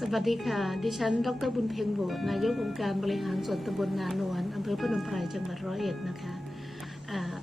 สวัสดีค่ะ ดิฉัน ดรบุญเพ็งโบสนายกองค์การบริหารส่วนตำบลนานวนอำเภอพนมไพรจังหวัดร้อยเอ็ดนะคะ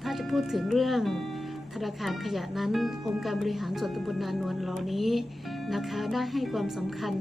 ถ้าจะพูดถึงเรื่องธนาคารขยะนั้นองค์การบริหารส่วนตำบลนานวนเรานี้ นะคะได้ให้ความสำคัญ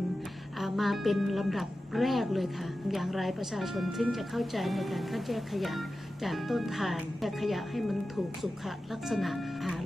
มาเป็นลำดับแรกเลยค่ะ อย่างไรประชาชนถึงจะเข้าใจในการคัดแยกขยะจากต้นทางแยกขยะให้มันถูกสุขลักษณะ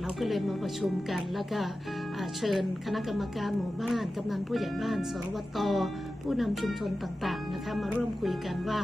เราก็เลยมาประชุมกัน แล้วก็เชิญคณะกรรมการหมู่บ้านกำนันผู้ใหญ่บ้าน สวต ผู้นำชุมชนต่างๆนะคะมาร่วมคุยกันว่า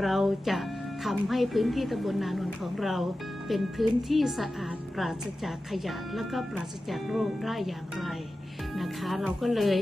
เราจะ ทำให้พื้นที่ตำบลนานนท์ของเรา เป็นพื้นที่สะอาดปราศจากขยะ แล้วก็ปราศจากโรคได้อย่างไรนะคะ เราก็เลย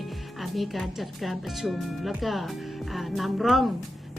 มีการจัดการประชุม แล้วก็อ่านำร่อง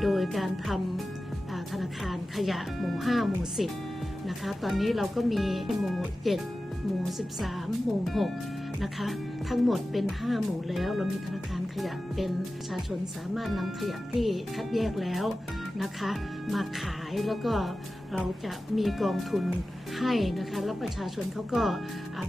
โดยการทำอ่าธนาคารขยะหมู่ 5 หมู่ 10 นะคะ ตอนนี้เราก็มีหมู่ 7 หมู่ 13 หมู่ 6 นะคะ ทั้งหมดเป็น 5 หมู่แล้ว เรามีธนาคารขยะเป็นประชาชนสามารถนำขยะที่คัดแยกแล้วนะคะ มาขายแล้วก็เราจะมีกองทุนให้นะคะ แล้วประชาชนเขาก็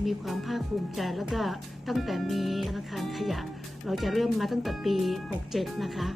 มีความภาคภูมิใจ แล้วก็ตั้งแต่มีธนาคารขยะ เราจะเริ่มมาตั้งแต่ปี 67 นะคะ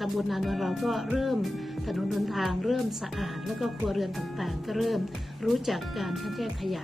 ตำบลนานวลเราก็เริ่มถนนหนทางเริ่มสะอาด แล้วก็ครัวเรือนต่างๆ ก็เริ่มรู้จักการคัดแยกขยะ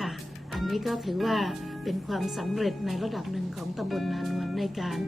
ค่ะ อันนี้ก็ถือว่าเป็นความสำเร็จในระดับหนึ่งของตำบลนานวลในการ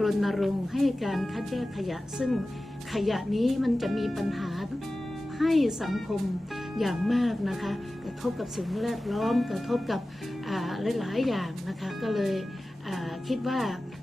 รณรงค์ให้การคัดแยกขยะ ซึ่งขยะนี้มันจะมีปัญหาให้สังคมอย่างมากนะคะ กระทบกับสิ่งแวดล้อม กระทบกับอ่าหลาย ๆ อย่างนะคะ ก็เลยคิดว่า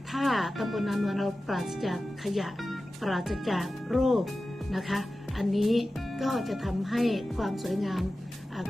ถ้าตำบลนานวลเราปราศจากขยะ ปราศจากโรคนะคะ อันนี้ก็จะทำให้ความสวยงาม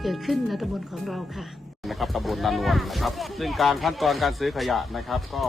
เกิดขึ้นในตำบลของเราค่ะ นะครับตำบลนานวลนะครับ ซึ่งการขั้นตอนการซื้อขยะนะครับ ก็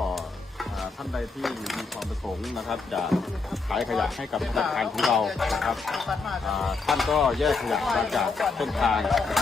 ท่านใดที่มีความประสงค์นะครับจะขายขยะให้กับธนาคารของเรานะครับท่านก็แยกขยะมาจากต้นทาง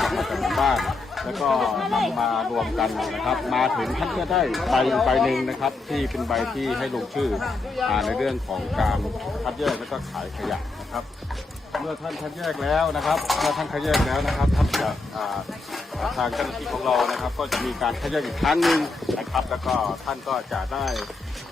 บมาจากหมู่บ้าน แล้วก็นำมารวมกันนะครับ มาถึงท่านก็ได้ใบใบหนึ่งนะครับ ที่เป็นใบที่ให้ลงชื่ออในเรื่องของการคัดแยกและก็ขายขยะนะครับ เมื่อท่านคัดแยกแล้วนะครับเมื่อท่านคัดแยกแล้วนะครับท่านจะ ทางเจ้าหน้าที่ของเรานะครับ ก็จะมีการคัดแยกอีกครั้งหนึ่งนะครับ แล้วก็ท่านก็จะได้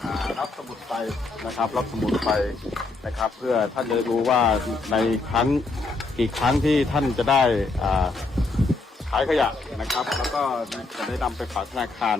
อ่ารับสมุดไปนะครับ รับสมุดไปนะครับ เพื่อท่านจะรู้ว่าในครั้งกี่ครั้งที่ท่านจะได้อ่าายขยะนะครับ แล้วก็จะได้นำไปฝากธนาคาร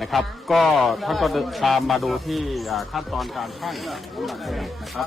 นะครับ ก็ท่านก็เดินตามมาดูที่อ่าขั้นตอนการชั่งน้ำหนักขยะนะครับ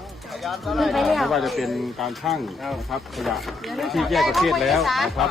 ไม่ว่าจะเป็นการชั่งนะครับขยะที่แยกประเภทแล้วนะครับ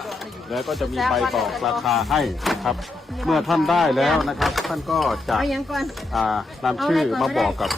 แล้วก็จะมีใบบอกราคาให้นะครับ เมื่อท่านได้แล้วนะครับ ท่านก็จะ เอายังก่อน อ่านำชื่อมาบอกกับ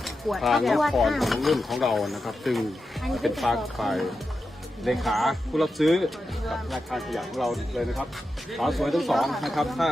ทางนครของรุ่นของเรานะครับ ซึ่งเป็นฝ่ายฝ่าย เลขาผู้รับซื้อกับธนาคารขยะของเราเลยนะครับสาวสวยทั้งสองนะครับ ถ้า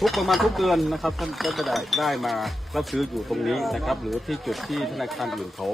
ทุกประมาณทุกเดือนนะครับท่านก็จะได้ได้มารับซื้ออยู่ตรงนี้นะครับ หรือที่จุดที่ธนาคารอื่นเขา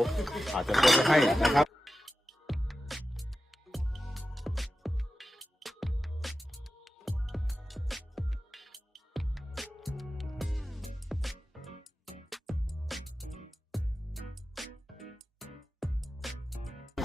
อาจจะเป็นไว้ให้นะครับ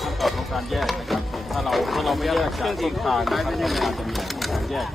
ขั้นตอนของการแยกนะครับ ถ้าเราถ้าเราไม่แยกจากต้นทางนะครับต้นทางจะมีการแยก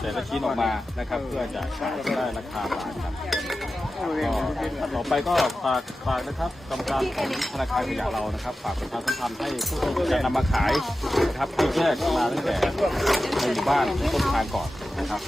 แต่ละชิ้นออกมานะครับ เพื่อจะขายได้ราคาบาทครับก็ต่อไปก็ฝากฝากนะครับกรรมการของธนาคารขยะเรานะครับฝากประชาสัมพันธ์ให้ผู้ที่จะนำมาขายนะครับให้แยกมาตั้งแต่ในหมู่บ้านต้นทางก่อนนะครับ